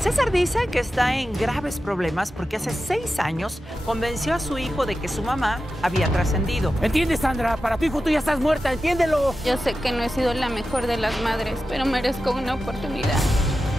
César dice que está en graves problemas porque hace seis años convenció a su hijo de que su mamá había trascendido. ¿Entiendes, Sandra? Para tu hijo tú ya estás muerta, entiéndelo. Yo sé que no he sido la mejor de las madres, pero merezco una oportunidad.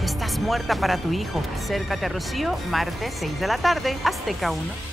Estás muerta para tu hijo. Acércate a Rocío, martes 6 de la tarde, Azteca 1.